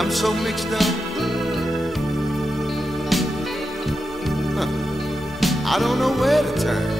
I'm so mixed up. Huh. I don't know where to turn.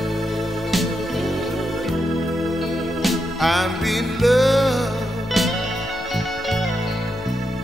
I'm being loved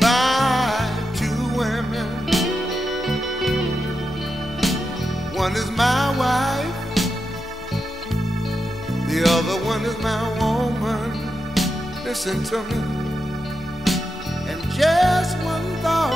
by two women. One is my wife, the other one is my woman. Listen to me. Just one thought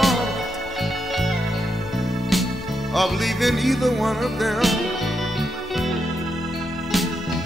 of leaving either one of them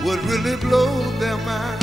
would really blow their mind.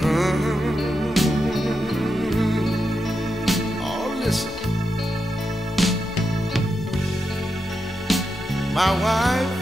Mm. Oh, listen. My wife,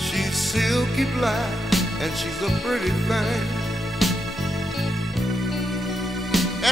she's silky black and she's a pretty thing.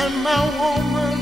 And my woman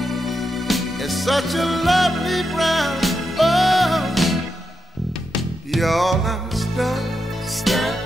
is such a lovely brown. Oh, y'all, I'm stuck, Stuck,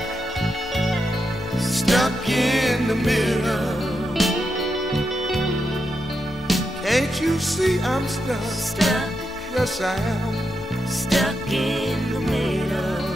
stuck in the middle. Can't you see I'm stuck? stuck, Yes, I am. stuck in the middle.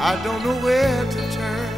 I don't know where to turn.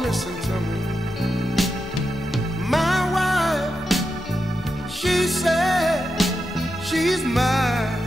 Listen to me. My wife, she said she's mine.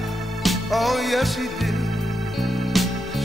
Oh, yes, she did.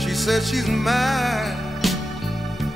She said she's mine,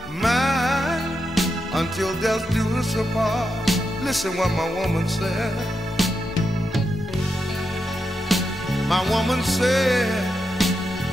mine, until death do us apart. Listen what my woman said. My woman said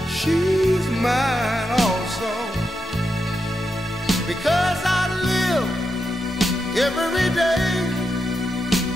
she's mine because I live every day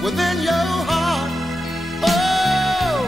within your heart. Oh,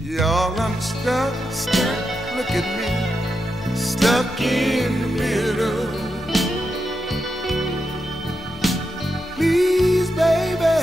y'all, I'm stuck. Stuck, Look at me, stuck in the middle. Please, baby.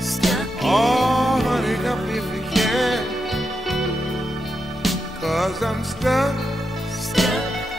stuck Oh, honey, help me if you can. Cause I'm stuck, stuck,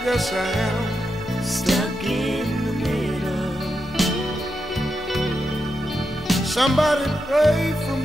yes I am. stuck in the middle. Somebody pray for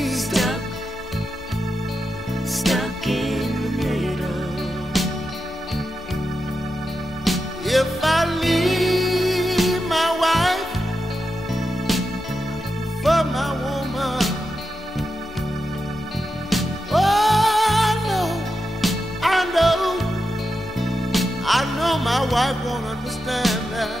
won't understand that.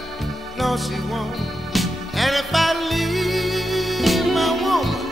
No, she won't. And if I leave my woman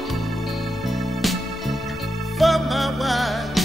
for my wife,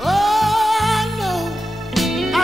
oh, I know,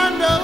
I know,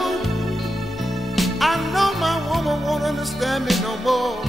I know my woman won't understand me no more.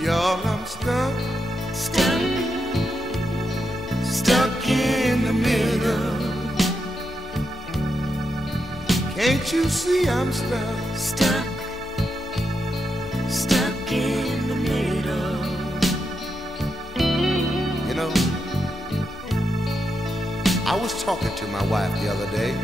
Y'all, I'm stuck, Stuck, stuck in the middle. Can't you see I'm stuck? stuck, stuck in the middle. You know, I was talking to my wife the other day,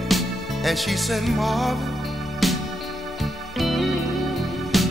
and she said, Marvin,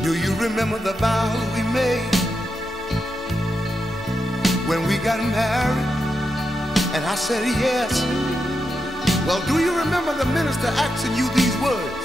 do you remember the vow we made when we got married? And I said, yes. Well, do you remember the minister asking you these words?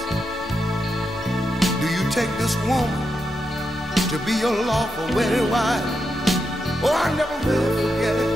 Do you take this woman to be your lawful wedded wife? Oh, I never will forget it.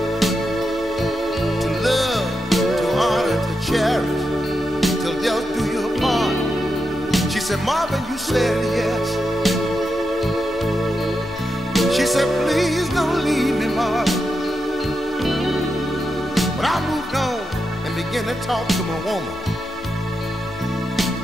To love, to honor, to cherish, till death do you apart. She said, Marvin, you said yes. Talk to my woman.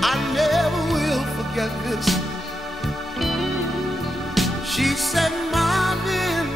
I never will forget this. She said, Marvin,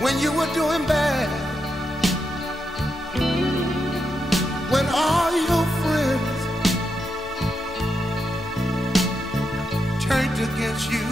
when you were doing bad, when all your friends turned against you.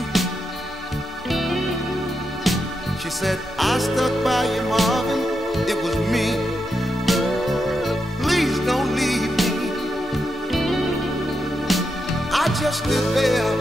She said, I stuck by you, Marvin, it was me. Just stood there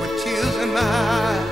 with tears in my eyes.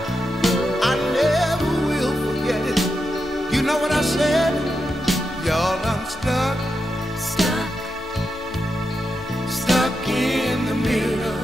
I never will forget it. You know what I said? Y'all, I'm stuck, Stuck, stuck in the middle.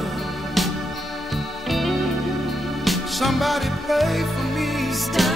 Somebody pray for me. stuck,